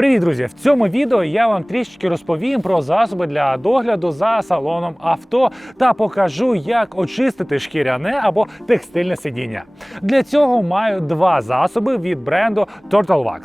Привіт, друзі! В цьому відео я вам трішечки розповім про засоби для догляду за салоном авто та покажу, як очистити шкіряне або текстильне сидіння. Для цього маю два засоби від бренду Turtle.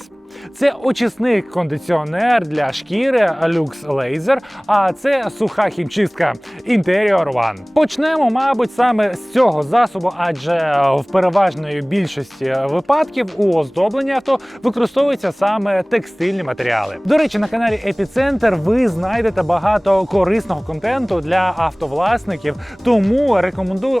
Це очисний кондиціонер для шкіри Lux Laser, а це суха хімчистка Interior One. Почнемо, мабуть, саме з цього засобу, адже в переважної більшості випадків у оздобленні авто використовуються саме текстильні матеріали. До речі, на каналі Епіцентр ви знайдете багато корисного контенту для автовласників, тому рекомендую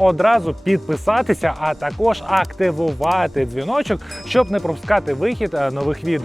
одразу підписатися, а також активувати дзвіночок, щоб не пропускати вихід нових відео.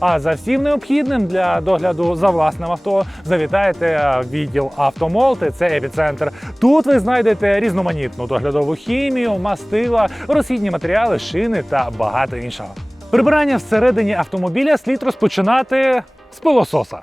А за всім необхідним для догляду за власним авто завітайте в відділ автомолти. Це епіцентр. Тут ви знайдете різноманітну доглядову хімію, мастила, розхідні матеріали, шини та багато іншого. Прибирання всередині автомобіля слід розпочинати з пилососа.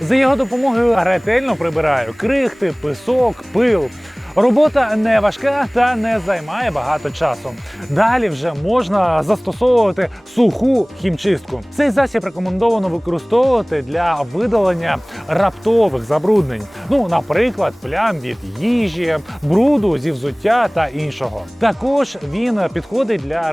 За його допомогою ретельно прибираю крихти, писок, пил. Робота не важка та не займає багато часу. Далі вже можна застосовувати суху хімчистку. Цей засіб рекомендовано використовувати для видалення раптових забруднень. Ну, наприклад, плям від їжі, бруду зі взуття та іншого. Також він підходить для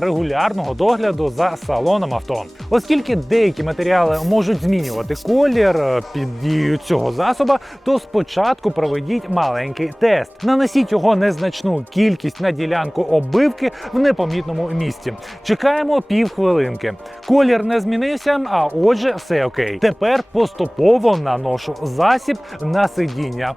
регулярного догляду за салоном авто, оскільки деякі матеріали можуть змінювати колір е, під дією цього засоба, то спочатку проведіть маленький тест. Нанесіть його незначну кількість на ділянку оббивки в непомітному місці. Чекаємо півхвилинки. Колір не змінився, а отже, все окей. Тепер поступово наношу засіб на сидіння,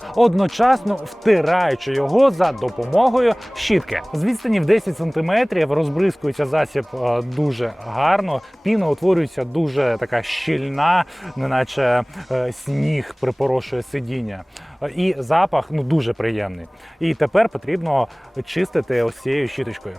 одночасно втираючи його за допомогою щітки. З відстані в 10 см розбризкується засіб е, дуже гарно. Піна утворюється дуже така щільна, неначе е, сніг припорошує сидіння. Е, І запах ну дуже приємний. Тепер потрібно чистити ось цією щіточкою.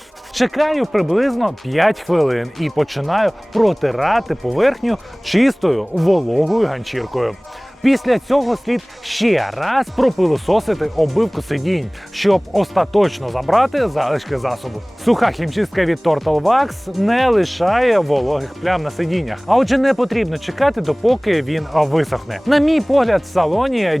Чекаю приблизно 5 хвилин і починаю протирати поверхню чистою вологою ганчіркою. Після цього слід ще раз пропилососити обивку сидінь, щоб остаточно забрати залишки засобу. Суха хімчистка від Turtle Wax не лишає вологих плям на сидіннях, а отже, не потрібно чекати, допоки він висохне. На мій погляд, в салоні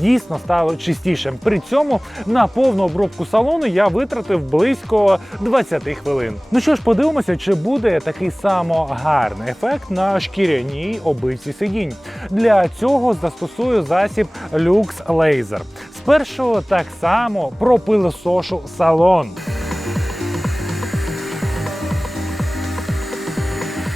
дійсно стало чистішим. При цьому на повну обробку салону я витратив близько 20 хвилин. Ну що ж, подивимося, чи буде такий само гарний ефект на шкіряній обивці сидінь. Для цього застосую засіб Lux Laser. Спершу так само пропилосошу салон.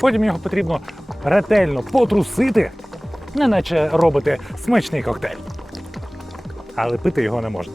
Потім його потрібно ретельно потрусити, неначе робити смачний коктейль. Але пити його не можна.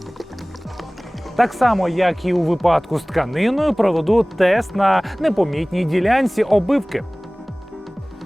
Так само, як і у випадку з тканиною, проведу тест на непомітній ділянці обивки.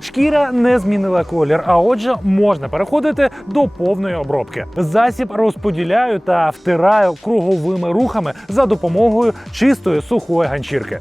Шкіра не змінила колір, а отже, можна переходити до повної обробки. Засіб розподіляю та втираю круговими рухами за допомогою чистої сухої ганчірки.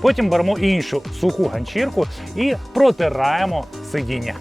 Потім беремо іншу суху ганчірку і протираємо сидіння.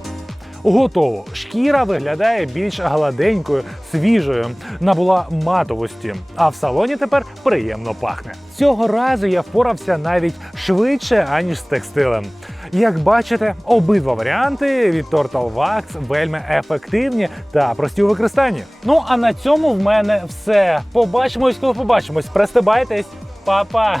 Готово. Шкіра виглядає більш гладенькою, свіжою, набула матовості, а в салоні тепер приємно пахне. Цього разу я впорався навіть швидше, аніж з текстилем. Як бачите, обидва варіанти від Turtle Wax вельми ефективні та прості у використанні. Ну а на цьому в мене все. Побачимось, коли побачимось. Пристебайтесь, Па-па!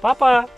Па-па!